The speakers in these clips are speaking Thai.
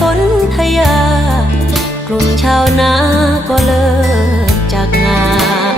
สนทยา กลุ่มชาวนาก็เลิกจากงาน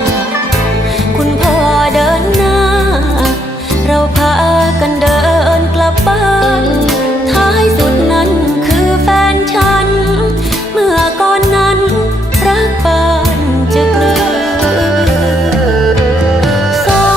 คุณพ่อเดินหน้า เราพากันเดินกลับบ้าน ท้ายสุดนั้นคือแฟนฉัน เมื่อก่อนนั้นรักบ้านจะกลืนสอ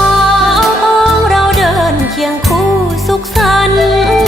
งเราเดินเคียงคู่สุขสันต์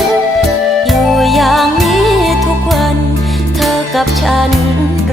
กับฉัน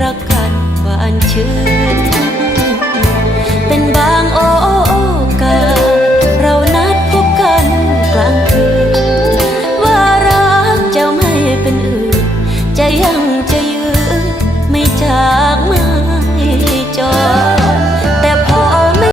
รักกันหวานชื่น